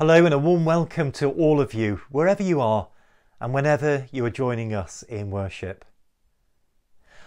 Hello, and a warm welcome to all of you, wherever you are and whenever you are joining us in worship.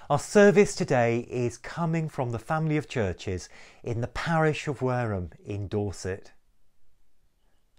Our service today is coming from the family of churches in the parish of Wareham in Dorset.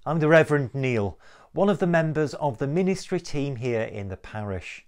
I'm the Reverend Neil, one of the members of the ministry team here in the parish.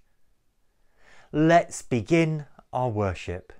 Let's begin our worship.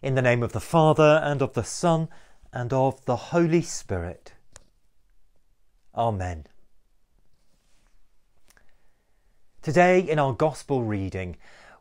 In the name of the Father, and of the Son, and of the Holy Spirit. Amen. Today, in our Gospel reading,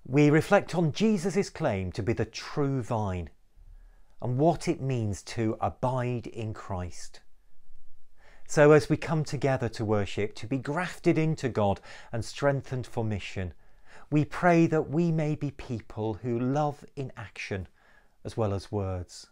we reflect on Jesus' claim to be the true vine and what it means to abide in Christ. So, as we come together to worship, to be grafted into God and strengthened for mission, we pray that we may be people who love in action as well as words.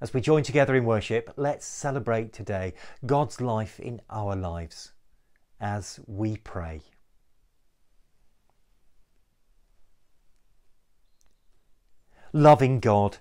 As we join together in worship, let's celebrate today God's life in our lives as we pray. Loving God,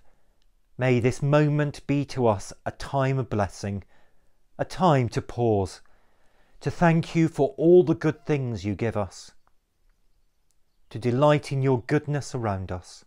may this moment be to us a time of blessing, a time to pause, to thank you for all the good things you give us, to delight in your goodness around us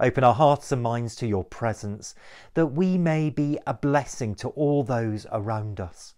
Open our hearts and minds to your presence, that we may be a blessing to all those around us.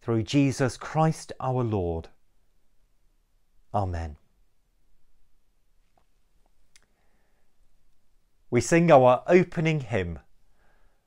Through Jesus Christ our Lord. Amen. We sing our opening hymn,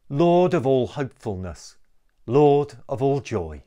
Lord of all hopefulness, Lord of all joy.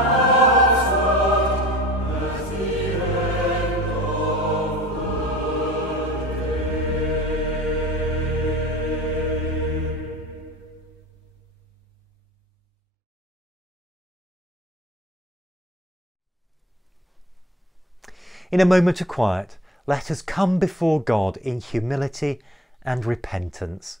In a moment of quiet, let us come before God in humility and repentance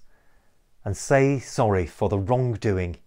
and say sorry for the wrongdoing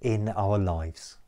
in our lives.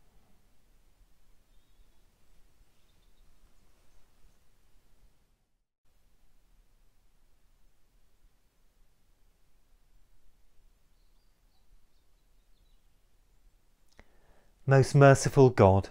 Most merciful God,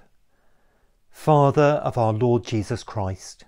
Father of our Lord Jesus Christ,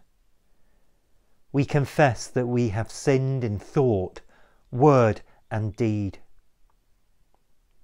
we confess that we have sinned in thought, word, and deed.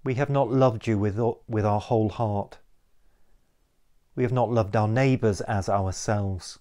We have not loved you with, with our whole heart. We have not loved our neighbours as ourselves.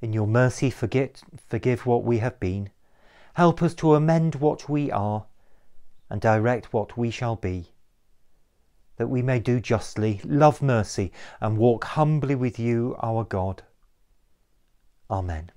In your mercy, forget, forgive what we have been. Help us to amend what we are and direct what we shall be that we may do justly, love mercy, and walk humbly with you, our God. Amen.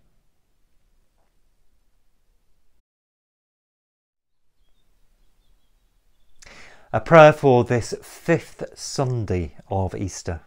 A prayer for this fifth Sunday of Easter.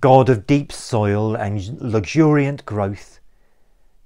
God of deep soil and luxuriant growth,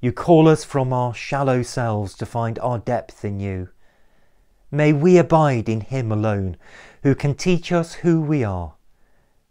you call us from our shallow selves to find our depth in you. May we abide in Him alone, who can teach us who we are,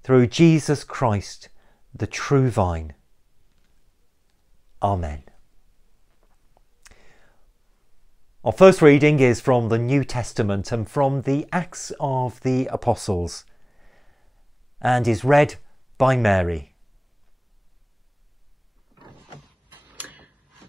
through Jesus Christ, the true vine. Amen. Our first reading is from the New Testament and from the Acts of the Apostles, and is read by Mary.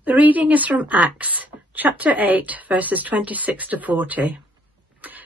The reading is from Acts chapter 8, verses 26 to 40.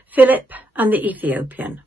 Philip and the Ethiopian.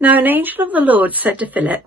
Now an angel of the Lord said to Philip,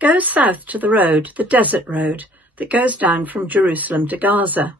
Go south to the road, the desert road, that goes down from Jerusalem to Gaza.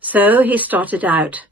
So he started out,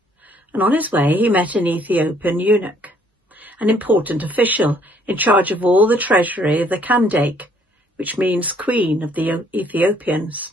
and on his way he met an Ethiopian eunuch, an important official in charge of all the treasury of the Kandake, which means Queen of the Ethiopians.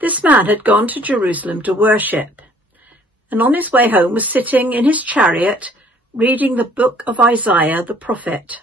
This man had gone to Jerusalem to worship, and on his way home was sitting in his chariot reading the book of Isaiah the prophet.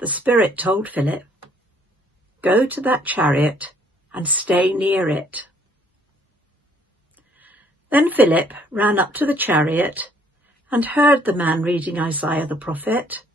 The Spirit told Philip, Go to that chariot and stay near it. Then Philip ran up to the chariot and heard the man reading Isaiah the prophet.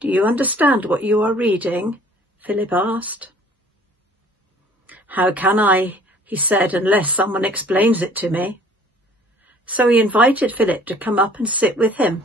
Do you understand what you are reading? Philip asked. How can I, he said, unless someone explains it to me. So he invited Philip to come up and sit with him.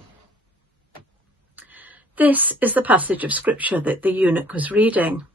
This is the passage of scripture that the eunuch was reading.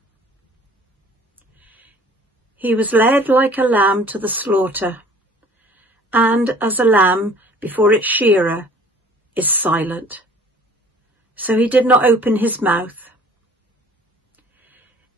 He was led like a lamb to the slaughter, and as a lamb before its shearer is silent. So he did not open his mouth.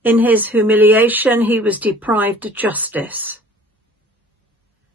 In his humiliation he was deprived of justice.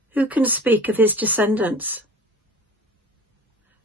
Who can speak of his descendants?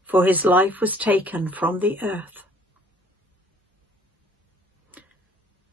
For his life was taken from the earth.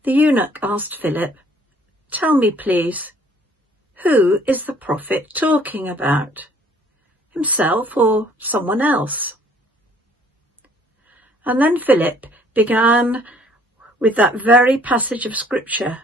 The eunuch asked Philip, Tell me please, who is the prophet talking about? Himself or someone else? And then Philip began with that very passage of scripture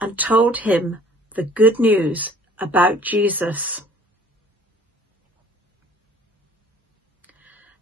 and told him the good news about Jesus.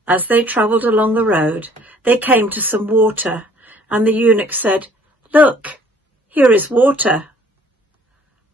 As they travelled along the road, they came to some water, and the eunuch said, Look, here is water.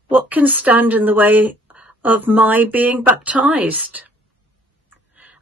What can stand in the way of my being baptized?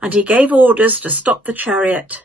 And he gave orders to stop the chariot.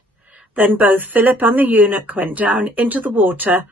Then both Philip and the eunuch went down into the water,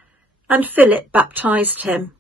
and Philip baptized him.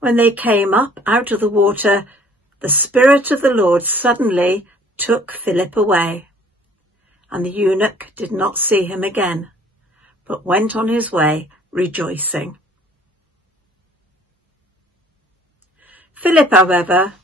When they came up out of the water, the Spirit of the Lord suddenly took Philip away, and the eunuch did not see him again, but went on his way rejoicing. Philip, however,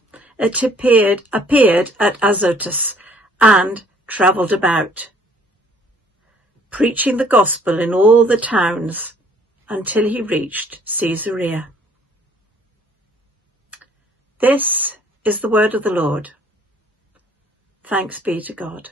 it appeared, appeared at Azotus and travelled about, preaching the gospel in all the towns until he reached Caesarea. This is the word of the Lord. Thanks be to God.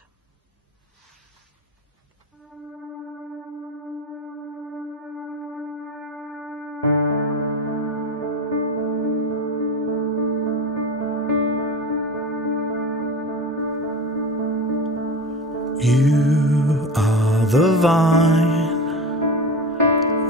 You are the vine,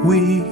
we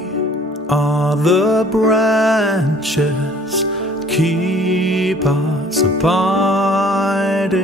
are the branches, keep us abiding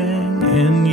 in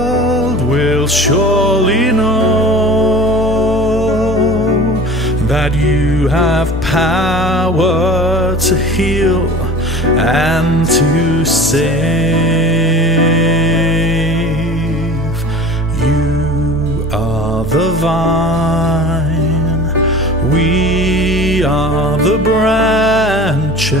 the branches.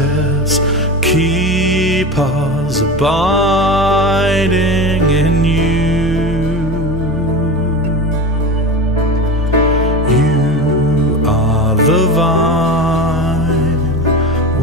Keep us abiding in you. You are the vine,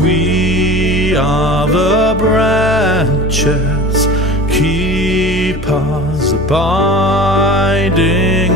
we are the branches. Keep us abiding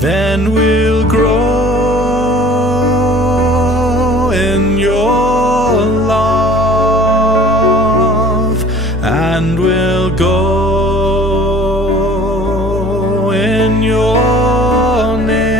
Then we'll grow in your love and we'll go in your name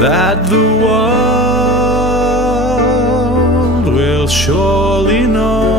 that the world will surely know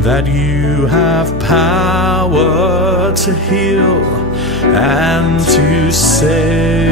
that you have power heal and to save.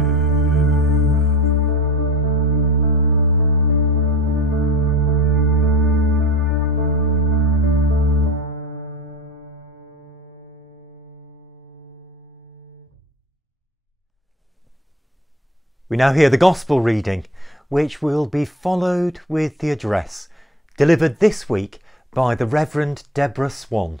We now hear the Gospel reading, which will be followed with the address, delivered this week by the Reverend Deborah Swan.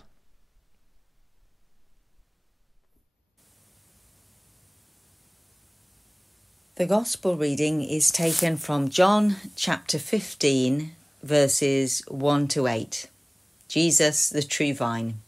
The Gospel reading is taken from John chapter 15, verses 1 to 8. Jesus, the true vine.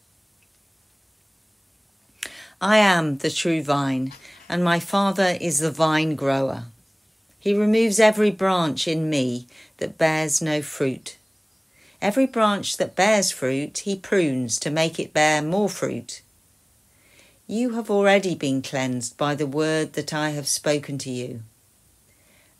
I am the true vine, and my Father is the vine grower. He removes every branch in me that bears no fruit. Every branch that bears fruit, he prunes to make it bear more fruit. You have already been cleansed by the word that I have spoken to you.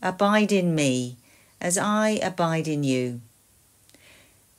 Abide in me, as I abide in you.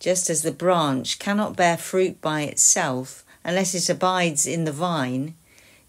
Just as the branch cannot bear fruit by itself unless it abides in the vine,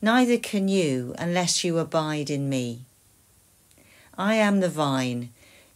neither can you unless you abide in me. I am the vine,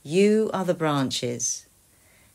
you are the branches.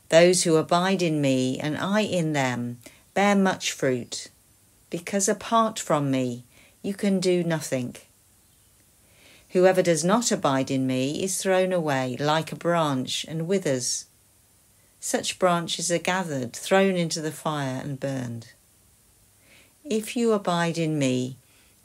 Those who abide in me and I in them bear much fruit, because apart from me you can do nothing. Whoever does not abide in me is thrown away like a branch and withers. Such branches are gathered, thrown into the fire, and burned. If you abide in me,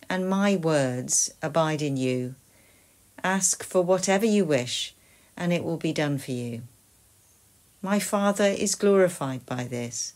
and my words abide in you, ask for whatever you wish, and it will be done for you. My Father is glorified by this,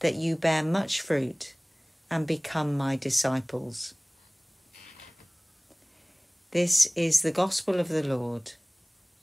that you bear much fruit, and become my disciples. This is the gospel of the Lord.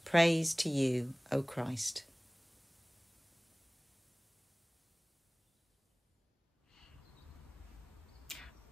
Praise to you, O Christ.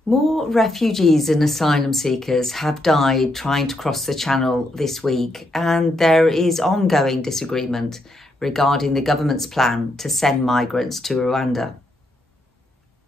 More refugees and asylum seekers have died trying to cross the channel this week, and there is ongoing disagreement regarding the government's plan to send migrants to Rwanda.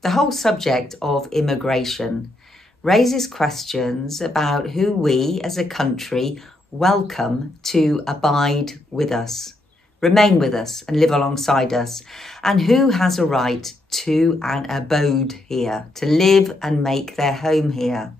The whole subject of immigration raises questions about who we as a country welcome to abide with us, remain with us, and live alongside us, and who has a right to an abode here, to live and make their home here.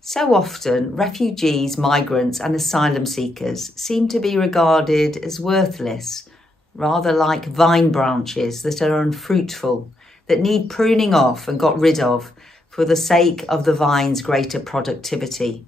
So often, refugees, migrants, and asylum seekers seem to be regarded as worthless, rather like vine branches that are unfruitful, that need pruning off and got rid of for the sake of the vine's greater productivity.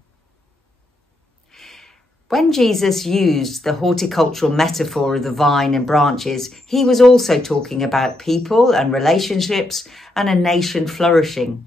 When Jesus used the horticultural metaphor of the vine and branches, he was also talking about people and relationships and a nation flourishing.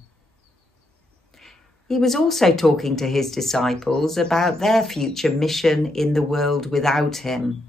He was also talking to his disciples about their future mission in the world without him.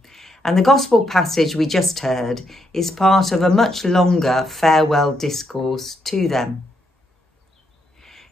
And the gospel passage we just heard is part of a much longer farewell discourse to them.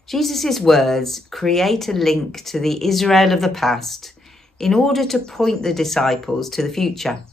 Jesus' words create a link to the Israel of the past in order to point the disciples to the future.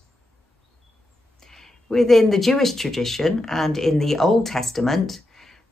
Within the Jewish tradition and in the Old Testament,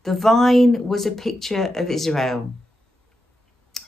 the vine was a picture of Israel.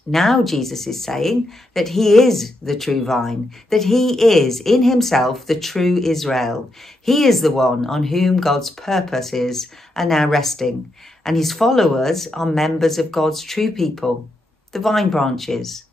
Now Jesus is saying that he is the true vine, that he is in himself the true Israel. He is the one on whom God's purposes are now resting, and his followers are members of God's true people, the vine branches.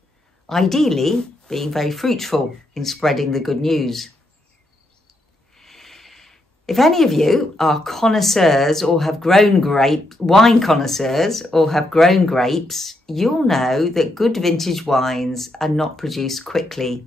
Ideally, being very fruitful in spreading the good news. If any of you are connoisseurs or have grown grape wine connoisseurs or have grown grapes, you'll know that good vintage wines are not produced quickly.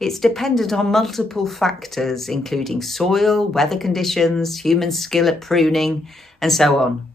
It's dependent on multiple factors, including soil, weather conditions, human skill at pruning, and so on.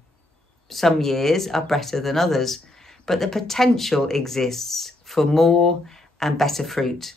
Some years are better than others, but the potential exists for more and better fruit.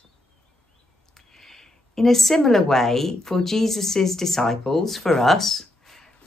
In a similar way, for Jesus' disciples, for us,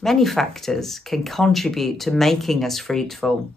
many factors can contribute to making us fruitful.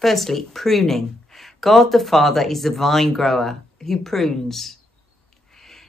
Firstly, pruning. God the Father is the vine grower who prunes.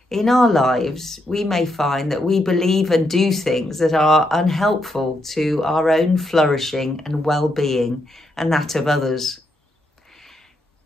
In our lives, we may find that we believe and do things that are unhelpful to our own flourishing and well being and that of others.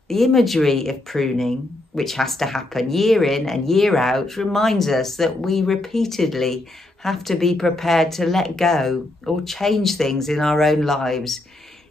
The imagery of pruning, which has to happen year in and year out, reminds us that we repeatedly have to be prepared to let go or change things in our own lives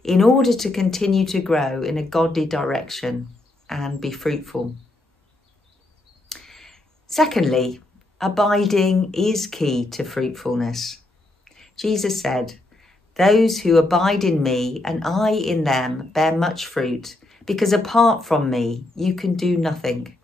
in order to continue to grow in a godly direction and be fruitful. Secondly, abiding is key to fruitfulness. Jesus said, Those who abide in me and I in them bear much fruit because apart from me, you can do nothing.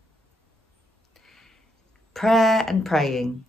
Prayer and praying,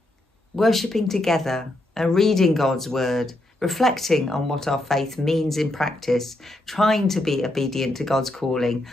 worshipping together and reading God's word, reflecting on what our faith means in practice, trying to be obedient to God's calling.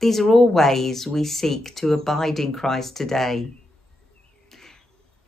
These are all ways we seek to abide in Christ today.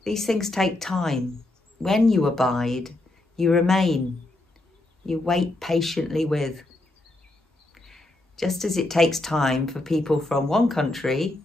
These things take time. When you abide, you remain. You wait patiently with just as it takes time for people from one country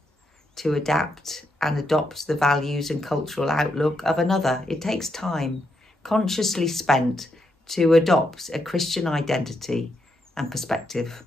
to adapt and adopt the values and cultural outlook of another, it takes time consciously spent to adopt a Christian identity and perspective.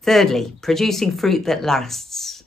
Thirdly, producing fruit that lasts.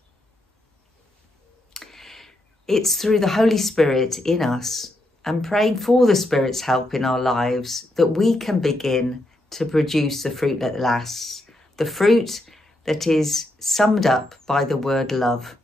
It's through the Holy Spirit in us and praying for the Spirit's help in our lives that we can begin to produce the fruit that lasts, the fruit that is summed up by the word love.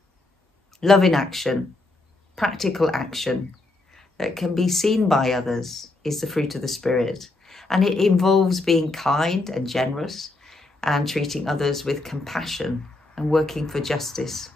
Love in action, practical action that can be seen by others is the fruit of the Spirit. And it involves being kind and generous and treating others with compassion and working for justice.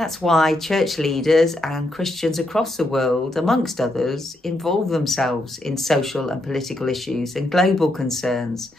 That's why church leaders and Christians across the world, amongst others, involve themselves in social and political issues and global concerns,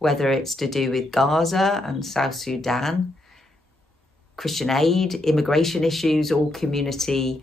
whether it's to do with Gaza and South Sudan, Christian aid, immigration issues, or community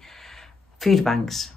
food banks.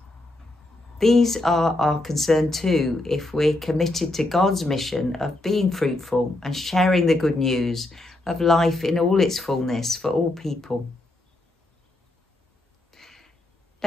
These are our concern too if we're committed to God's mission of being fruitful and sharing the good news of life in all its fullness for all people.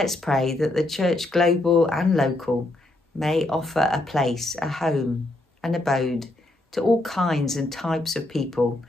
Let's pray that the church, global and local, may offer a place, a home, an abode to all kinds and types of people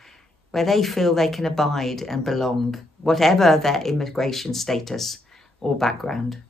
where they feel they can abide and belong, whatever their immigration status or background.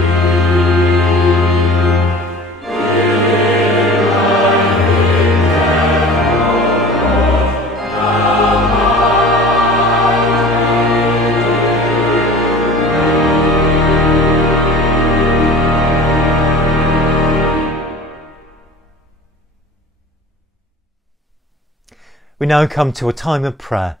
now come to a time of prayer,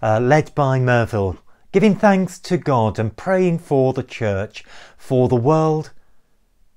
uh, led by Merville, giving thanks to God and praying for the church, for the world,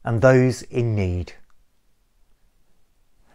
and those in need.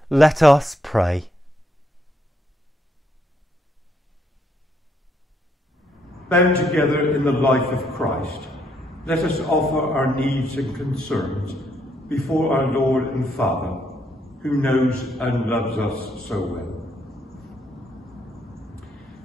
Let us pray. Bound together in the life of Christ, let us offer our needs and concerns before our Lord and Father, who knows and loves us so well.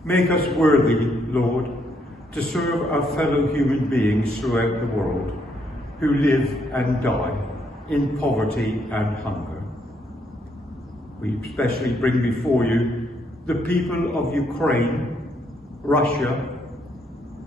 Make us worthy, Lord, to serve our fellow human beings throughout the world who live and die in poverty and hunger. We especially bring before you the people of Ukraine, Russia,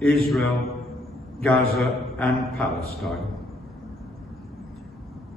Israel, Gaza and Palestine,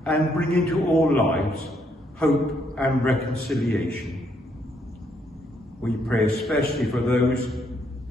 and bring into all lives hope and reconciliation. We pray especially for those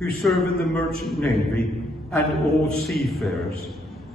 who serve in the merchant navy and all seafarers,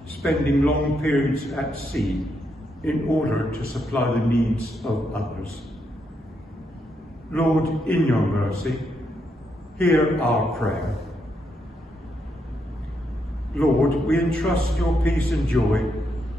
spending long periods at sea in order to supply the needs of others. Lord, in your mercy, hear our prayer. Lord, we entrust your peace and joy,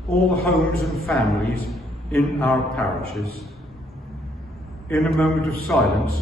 all homes and families in our parishes. In a moment of silence,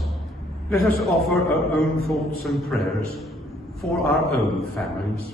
let us offer our own thoughts and prayers for our own families.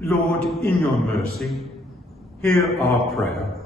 Lord, in your mercy, hear our prayer.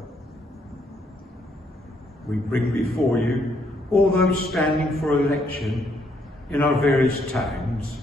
We bring before you all those standing for election in our various towns.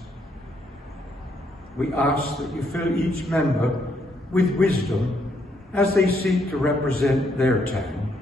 We ask that you fill each member with wisdom as they seek to represent their town.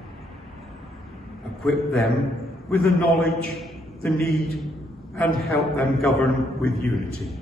Equip them with the knowledge, the need, and help them govern with unity.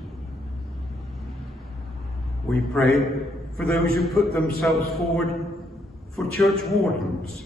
We pray for those who put themselves forward for church wardens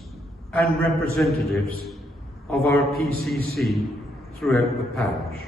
and representatives of our PCC throughout the parish.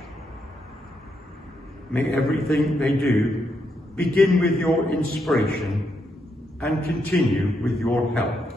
May everything they do begin with your inspiration and continue with your help.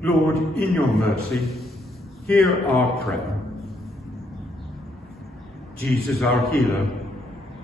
Lord, in your mercy, hear our prayer. Jesus, our healer,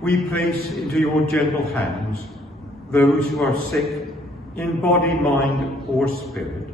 we place into your gentle hands those who are sick in body, mind, or spirit.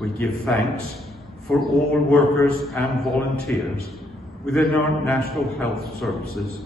We give thanks for all workers and volunteers within our National Health Services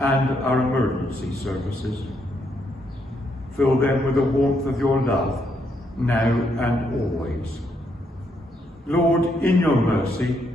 and our emergency services. Fill them with the warmth of your love, now and always. Lord, in your mercy,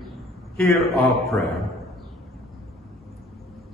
hear our prayer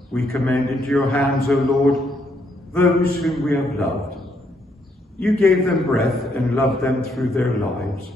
we commend into your hands, O Lord, those whom we have loved. You gave them breath and loved them through their lives.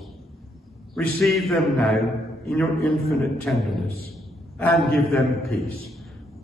Receive them now in your infinite tenderness and give them peace.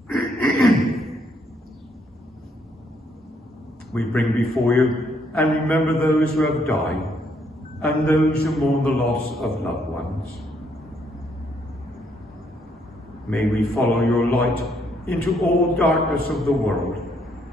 we bring before you and remember those who have died and those who mourn the loss of loved ones. May we follow your light into all darkness of the world,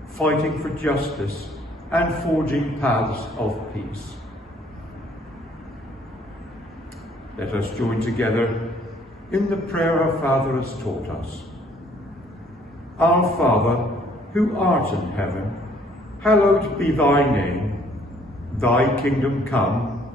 fighting for justice and forging paths of peace. Let us join together in the prayer our Father has taught us. Our Father, who art in heaven, hallowed be thy name. Thy kingdom come,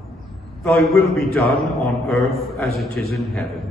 thy will be done on earth as it is in heaven.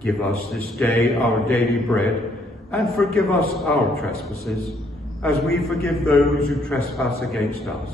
Give us this day our daily bread, and forgive us our trespasses, as we forgive those who trespass against us.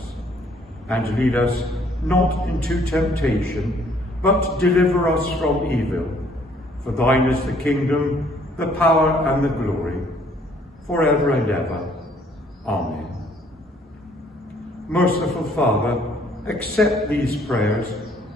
And lead us not into temptation, but deliver us from evil. For thine is the kingdom, the power, and the glory, forever and ever. Amen. Merciful Father, accept these prayers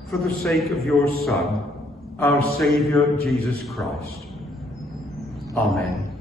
for the sake of your Son, our Saviour, Jesus Christ. Amen.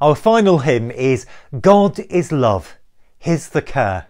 Our final hymn is God is Love, His the Care.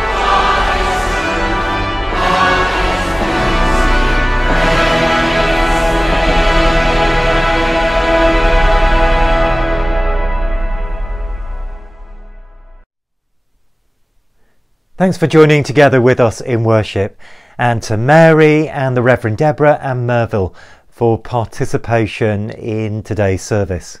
Thanks for joining together with us in worship, and to Mary and the Reverend Deborah and Merville for participation in today's service.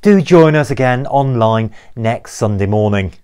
Do join us again online next Sunday morning.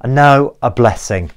And now a blessing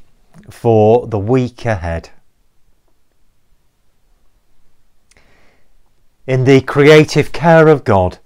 for the week ahead. In the creative care of God,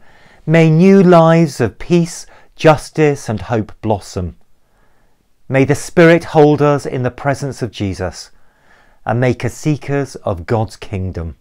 may new lives of peace, justice, and hope blossom. May the Spirit hold us in the presence of Jesus and make us seekers of God's kingdom.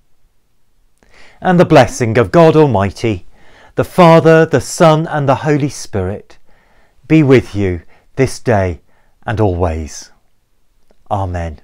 And the blessing of God Almighty, the Father, the Son, and the Holy Spirit be with you this day and always. Amen.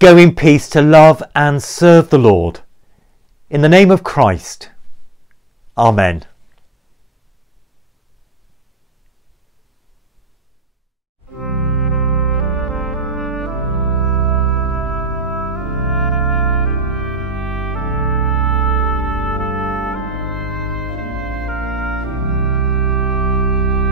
Go in peace to love and serve the Lord. In the name of Christ. Amen.